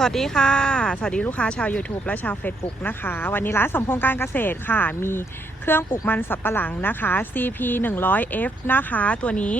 สวัสดีค่ะ สวัสดีลูกค้าชาว YouTube และชาว Facebook นะคะ วันนี้ร้านสมพงษ์การเกษตรค่ะ มีเครื่องปลูกมันสับปะหลังนะคะ CP 100F นะคะ ตัวนี้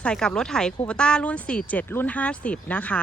ใส่กับรถไถคูปต้ารุ่น 47 รุ่น 50 นะคะ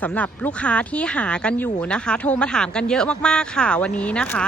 สำหรับลูกค้าที่หากันอยู่นะคะ โทรมาถามกันเยอะมากๆค่ะ วันนี้นะคะ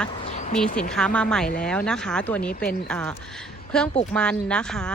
มีสินค้ามาใหม่แล้วนะคะ ตัวนี้เป็นเอ่อเครื่องปลูกมันนะคะ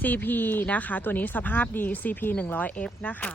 CP นะคะ ตัวนี้สภาพดี CP 100F นะคะ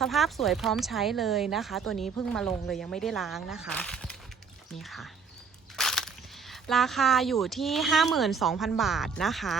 สภาพสวยพร้อมใช้เลยนะคะ ตัวนี้เพิ่งมาลงเลยยังไม่ได้ล้างนะคะ นี่ค่ะ ราคาอยู่ที่ 52,000 บาทนะคะ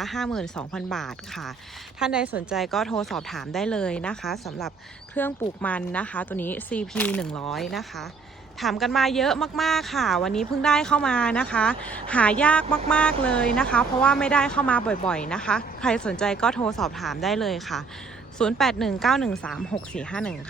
52,000 บาทค่ะ ท่านใดสนใจก็โทรสอบถามได้เลยนะคะสำหรับเครื่องปลูกมันนะคะ ตัวนี้ CP 100นะคะถามกันมาเยอะมากๆค่ะ วันนี้เพิ่งได้เข้ามานะคะ หายากมากๆเลยนะคะ เพราะว่าไม่ได้เข้ามาบ่อยๆนะคะ ใครสนใจก็โทรสอบถามได้เลยค่ะ 0819136451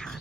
ค่ะ